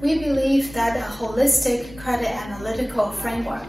We believe that a holistic credit analytical framework,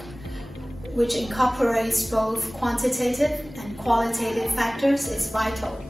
which incorporates both quantitative and qualitative factors, is vital.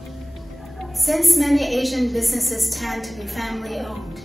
Since many Asian businesses tend to be family owned,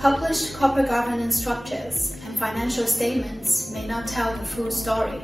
published corporate governance structures and financial statements may not tell the full story.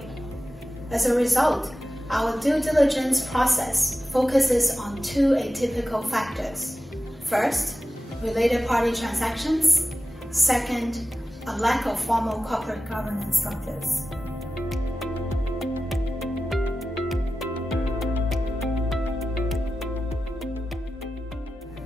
As a result, our due diligence process focuses on two atypical factors. First, related party transactions. Second, a lack of formal corporate governance structures.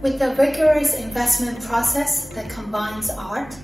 With the rigorous investment process that combines art,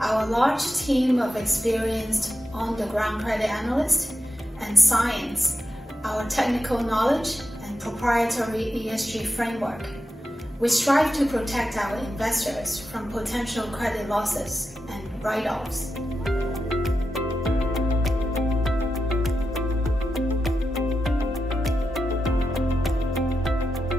our large team of experienced on-the-ground credit analysts, and science, our technical knowledge, and proprietary ESG framework, we strive to protect our investors from potential credit losses and write-offs.